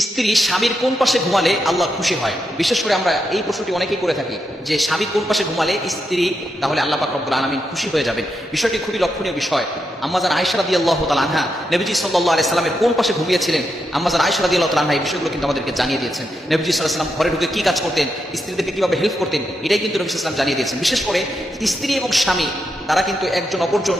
স্ত্রী স্বামীর কোন পাশে ঘুমালে আল্লাহ খুশি হয়? বিশেষ করে আমরা এই প্রশ্নটি অনেকেই করে থাকি, যে স্বামী কোন পাশে ঘুমালে স্ত্রী, তাহলে আল্লাহ পাক রব্বুল আলামিন খুশি হয়ে যাবেন। বিষয়টি খুবই লক্ষণীয় বিষয়। আম্মাজান আয়েশা রাদিয়াল্লাহু তাআলা আনহা, নবীজি সাল্লাল্লাহু আলাইহি সাল্লামের কোন পাশে ঘুমিয়েছিলেন? আম্মাজান আয়েশা রাদিয়াল্লাহু তাআলা আনহা এই বিষয়গুলো কিন্তু আমাদেরকে জানিয়ে দিয়েছেন। নবীজি আলাইহি সাল্লাম ঘরে ঢুকে কি কাজ করতেন? স্ত্রীদেরকে কীভাবে হেল্প করতেন? এটাই কিন্তু নবী সাল্লাম জানিয়ে দিয়েছেন। বিশেষ করে স্ত্রী এবং স্বামী, তারা কিন্তু একজন অপরজন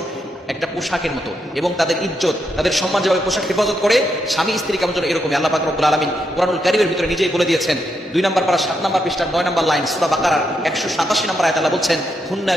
একটা পোশাকের মতো এবং তাদের ইজ্জত, তাদের সম্মান যেভাবে পোশাক হেফাজত করে স্বামী স্ত্রী কেমন যেন এরকম আল্লাহ পাক রব্বুল আলামিন কোরআনুল কারিমের ভিতরে নিজেই বলে দিয়েছেন দুই নম্বর পারা সাত নম্বর পৃষ্ঠার নয় নম্বর লাইন সূরা বাকারার একশো সাতাশি নম্বর আয়াত আল্লাহ বলছেন, হুন্না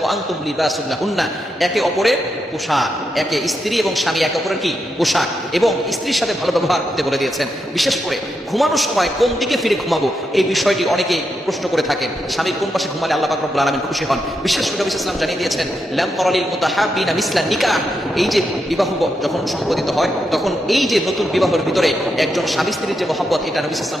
ওয়া আনতুম লিবাসুল্লাহ হুন্না, একে অপরের পোশাক, একে স্ত্রী এবং স্বামী, একে অপরের কি? পোশাক, এবং স্ত্রীর সাথে ভালো ব্যবহার করতে বলে দিয়েছেন। বিশেষ করে ঘুমানোর সময় কোন দিকে ফিরে ঘুমাবো, এই বিষয়টি অনেকেই প্রশ্ন করে থাকেন। স্বামী কোন পাশে ঘুমালে আল্লাহ পাক রব্বুল আলামিন খুশি হন? বিশেষ করে ইসলাম জানিয়ে দিয়েছেন ল্যাম তরালিল মুতাহাব্বিনা মিসলা নিকাহ এই যে বিবাহ যখন সংঘটিত হয়, তখন এই যে নতুন বিবাহের ভিতরে একজন স্বামী স্ত্রীর যে মহব্বত, এটা নবী ইসলাম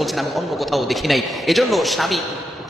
বলছেন, আমি অন্য কোথাও দেখি নাই। এজন্য স্বামী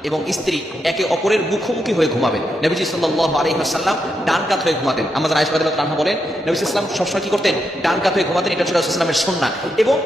এবং স্ত্রী একে অপরের মুখোমুখি হয়ে ঘুমাবেন। নবীজি সাল্লাহ আলহিহাসাল্লাম ডান কাত হয়ে ঘুমাতেন। আমাদের আয়সবাদ রান্না বলেন, নবীজ ইসলাম সবসময় কি করতেন? ডান কাত হয়ে ঘুমাতেন, এটা ছিল ইসলামের সন্না এবং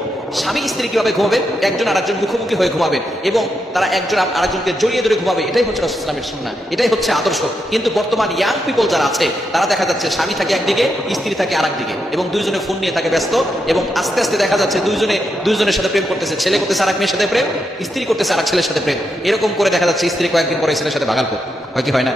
স্বামী স্ত্রী কীভাবে ঘুমাবেন একজন আরেকজন মুখোমুখি হয়ে ঘুমাবেন এবং তারা একজন আরেকজনকে জড়িয়ে ধরে ঘুমাবে। এটাই হচ্ছে ইসলামের সন্না এটাই হচ্ছে আদর্শ। কিন্তু বর্তমান ইয়াং পিপল যারা আছে, তারা দেখা যাচ্ছে স্বামী থাকে একদিকে, স্ত্রী থাকে আর একদিকে এবং দুইজনে ফোন নিয়ে থাকে ব্যস্ত এবং আস্তে আস্তে দেখা যাচ্ছে দুইজনে দুইজনের সাথে প্রেম করতেছে। ছেলে করতেছে আর এক মেয়ের সাথে প্রেম, স্ত্রী করতেছে আরেক ছেলের সাথে প্রেম। এরকম করে দেখা যাচ্ছে স্ত্রী কয়েকদিন পরে ছেলের সাথে বাগাল হয় কি হয় না?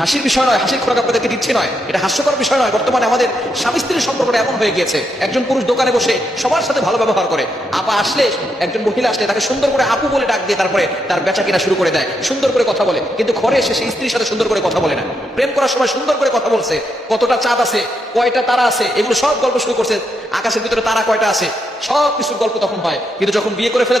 হাসির বিষয় নয়, হাসির খোরাক আপনাদেরকে দিচ্ছে নয়। এটা হাস্যকর বিষয় নয়, বর্তমানে আমাদের স্বামী স্ত্রীর সম্পর্কটা এমন হয়ে গিয়েছে, একজন পুরুষ দোকানে বসে সবার সাথে ভালো ব্যবহার করে, আপা আসলে, একজন মহিলা আসলে তাকে সুন্দর করে আপু বলে ডাক দিয়ে তারপরে তার বেচা কিনা শুরু করে দেয়, সুন্দর করে কথা বলে, কিন্তু ঘরে এসে সেই স্ত্রীর সাথে সুন্দর করে কথা বলে না। প্রেম করার সময় সুন্দর করে কথা বলছে, কতটা চাঁদ আছে, কয়টা তারা আছে, এগুলো সব গল্প শুরু করছে, আকাশের ভিতরে তারা কয়টা আছে সব কিছুর গল্প তখন হয়, কিন্তু যখন বিয়ে করে ফেলে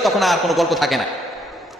তখন আর কোনো গল্প থাকে না।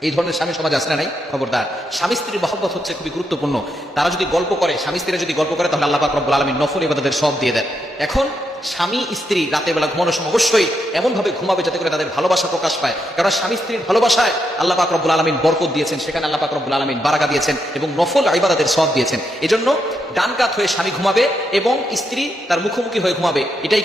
এই ধরনের স্বামী সমাজ আছে নাই? খবরদার। স্বামী স্ত্রীর মহব্বত হচ্ছে খুবই গুরুত্বপূর্ণ। তারা যদি গল্প করে, স্বামী স্ত্রীরা যদি গল্প করে, তাহলে আল্লাহ রব্বুল আলামিন নফল ইবাদতের সব দিয়ে দেন। এখন স্বামী স্ত্রী রাতের বেলা ঘুমানোর সময় অবশ্যই এমনভাবে ঘুমাবে যাতে করে তাদের ভালোবাসা প্রকাশ পায়। কারণ স্বামী স্ত্রীর ভালোবাসায় আল্লাহ পাক রব্বুল আলামিন বরকত দিয়েছেন। সেখানে আল্লাহ পাক রব্বুল আলামিন বারাকা দিয়েছেন এবং নফল ইবাদতের সব দিয়েছেন। এজন্য ডান কাত হয়ে স্বামী ঘুমাবে এবং স্ত্রী তার মুখোমুখি হয়ে ঘুমাবে, এটাই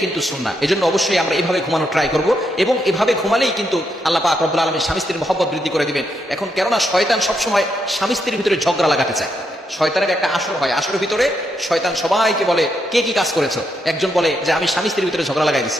কিন্তু সুন্না এজন্য অবশ্যই আমরা এভাবে ঘুমানো ট্রাই করব এবং এভাবে ঘুমালেই কিন্তু আল্লাহ পাক রব্বুল আলমের স্বামী স্ত্রীর মহব্বত বৃদ্ধি করে দিবেন। এখন কেননা শয়তান সবসময় স্বামী স্ত্রীর ভিতরে ঝগড়া লাগাতে চায়। শয়তানের একটা আসর হয়, আসরের ভিতরে শয়তান সবাইকে বলে, কে কি কাজ করেছ? একজন বলে যে, আমি স্বামী স্ত্রীর ভিতরে ঝগড়া লাগাই ভাই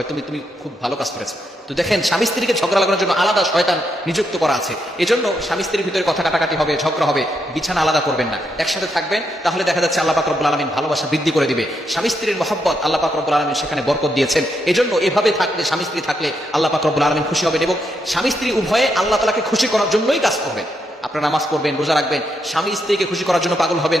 তুমি তুমি খুব ভালো কাজ করেছ। তো দেখেন, স্বামী স্ত্রীকে ঝগড়া লাগানোর জন্য আলাদা শয়তান নিযুক্ত করা আছে। এজন্য স্বামী স্ত্রীর ভিতরে কথা কাটাকাটি হবে, ঝগড়া হবে, বিছানা আলাদা করবেন না। একসাথে থাকবেন, তাহলে দেখা যাচ্ছে আল্লাহ পাক রব্বুল আলামিন ভালোবাসা বৃদ্ধি করে দিবে। স্বামী স্ত্রীর মহব্বত আল্লাহ পাক রব্বুল আলামিন সেখানে বরকত দিয়েছেন। এজন্য এভাবে থাকলে, স্বামী স্ত্রী থাকলে আল্লাহ পাক রব্বুল আলামিন খুশি হবেন এবং স্বামী স্ত্রী উভয়ে আল্লাহ তালাকে খুশি করার জন্যই কাজ করবেন। আপনারা নামাজ পড়বেন, রোজা রাখবেন, স্বামী স্ত্রীকে খুশি করার জন্য পাগল হবেন,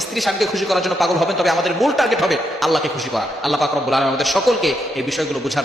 স্ত্রী স্বামীকে খুশি করার জন্য পাগল হবেন, তবে আমাদের মূল টার্গেট হবে আল্লাহকে খুশি করা। আল্লাহ পাক আমাদের সকলকে এই বিষয়গুলো বোঝার